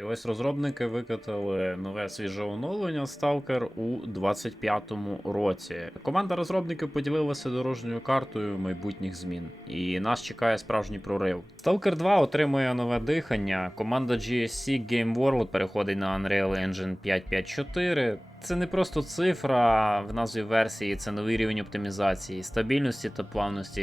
І ось розробники викатали нове свіже оновлення Stalker у 25-му році. Команда розробників поділилася дорожньою картою майбутніх змін, і нас чекає справжній прорив. Stalker 2 отримує нове дихання. Команда GSC Game World переходить на Unreal Engine 5.5.4. Це не просто цифра в назві версії, це новий рівень оптимізації, стабільності та плавності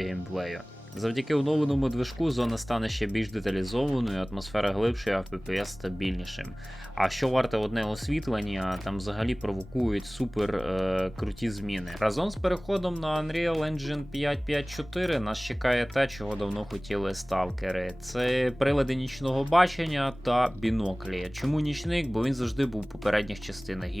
геймплею. Завдяки оновленому движку зона стане ще більш деталізованою, атмосфера глибшою, а FPS стабільнішим. А що варте одне освітлення, там взагалі провокують супер е, круті зміни. Разом з переходом на Unreal Engine 5.5.4 нас чекає те, чого давно хотіли сталкери. Це прилади нічного бачення та біноклі. Чому нічник? Бо він завжди був в попередніх частинах, і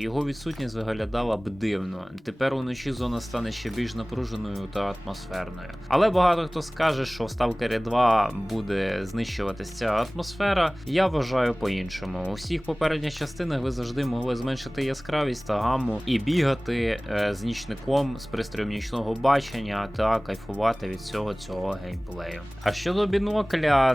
його відсутність виглядала б дивно. Тепер уночі зона стане ще більш напруженою та атмосферною. Але багато хто скаже, що в Stalker 2 буде знищуватися ця атмосфера. Я вважаю по-іншому. У всіх попередніх частинах ви завжди могли зменшити яскравість та гамму і бігати е, з нічником з пристроєм нічного бачення та кайфувати від всього цього геймплею. А щодо бінокля,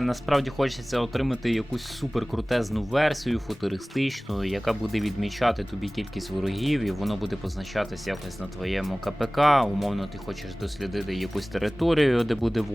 насправді хочеться отримати якусь суперкрутезну версію, футуристичну, яка буде відмічати тобі кількість ворогів, і воно буде позначатись якось на твоєму КПК. Умовно, ти хочеш дослідити якусь територію, де буде ворог.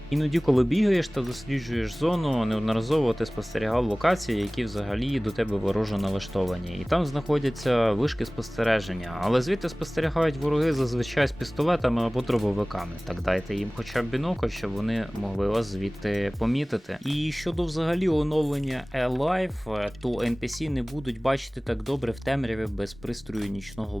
Іноді, коли бігаєш та досліджуєш зону, неодноразово ти спостерігав локації, які взагалі до тебе ворожо налаштовані. І там знаходяться вишки спостереження, але звідти спостерігають вороги зазвичай з пістолетами або дробовиками. Так дайте їм хоча б бінокль, щоб вони могли вас звідти помітити. І щодо взагалі оновлення Alive, то NPC не будуть бачити так добре в темряві без пристрою нічного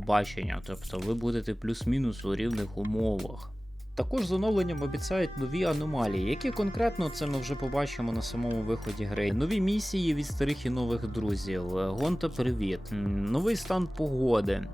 бачення, тобто ви будете плюс-мінус у рівних умовах. Також з оновленням обіцяють нові аномалії, які конкретно це ми вже побачимо на самому виході гри. Нові місії від старих і нових друзів. Е, Гонта, привіт. Новий стан погоди.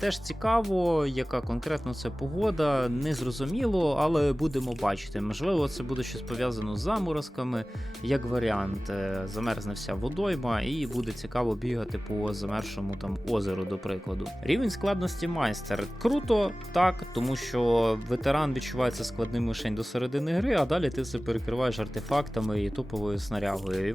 Теж цікаво, яка конкретно це погода, не зрозуміло, але будемо бачити. Можливо, це буде щось пов'язано з заморозками, як варіант. Е, Замерзне вся водойма, і буде цікаво бігати по замершому там озеру, до прикладу. Рівень складності майстер. Круто, так, тому що ветеран відчувається складним лишень до середини гри, а далі ти це перекриваєш артефактами і топовою снарягою, і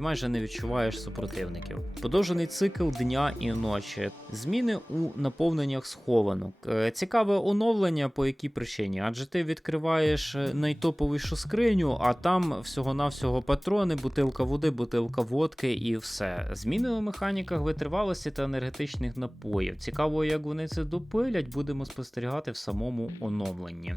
майже не відчуваєш супротивників. Подовжений цикл дня і ночі. Зміни у наповненнях схованок. Е, Цікаве оновлення по якій причині, адже ти відкриваєш е, найтоповішу скриню, а там всього-навсього патрони, бутилка води, бутилка водки і все. Зміни у механіках витривалості та енергетичних напоїв. Цікаво, як вони це допилять, будемо спостерігати в самому оновленні.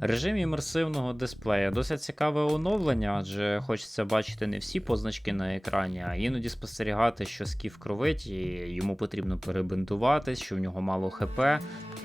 Режим імерсивного дисплея досить цікаве оновлення, адже хочеться бачити не всі позначки на екрані, а іноді спостерігати, що скіф кровить, і йому потрібно перебинтуватись, що в нього мало ХП,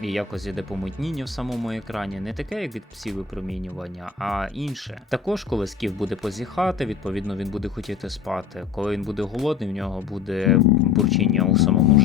і якось іде помутніння в самому екрані, не таке, як від псів випромінювання, а інше. Також, коли скіф буде позіхати, відповідно він буде хотіти спати. Коли він буде голодний, в нього буде бурчіння у самому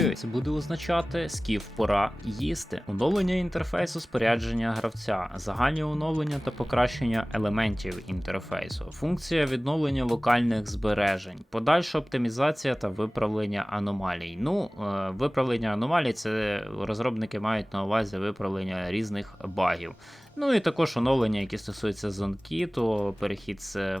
животі. Це буде означати скіф пора їсти. Оновлення інтерфейсу спорядження гравця, загальні оновлення та покращення елементів інтерфейсу, функція відновлення локальних збережень, подальша оптимізація та виправлення аномалій. Ну, е, виправлення аномалій це розробники мають на увазі виправлення різних багів. Ну і також оновлення, які стосуються зонкіту, перехід з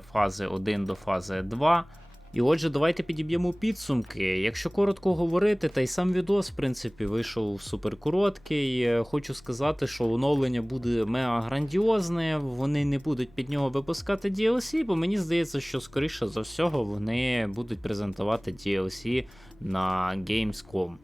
фази 1 до фази 2. І отже, давайте підіб'ємо підсумки. Якщо коротко говорити, та й сам відос, в принципі, вийшов супер короткий. Е, Хочу сказати, що оновлення буде мега грандіозне, вони не будуть під нього випускати DLC, бо мені здається, що скоріше за всього вони будуть презентувати DLC на Gamescom.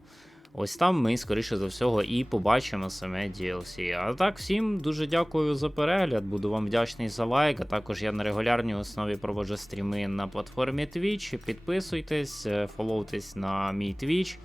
Ось там ми, скоріше за всього, і побачимо саме DLC. А так, всім дуже дякую за перегляд. Буду вам вдячний за лайк. А також я на регулярній основі проводжу стріми на платформі Twitch. Підписуйтесь, е, фоловтесь на мій Twitch.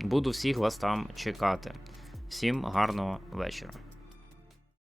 Буду всіх вас там чекати. Всім гарного вечора.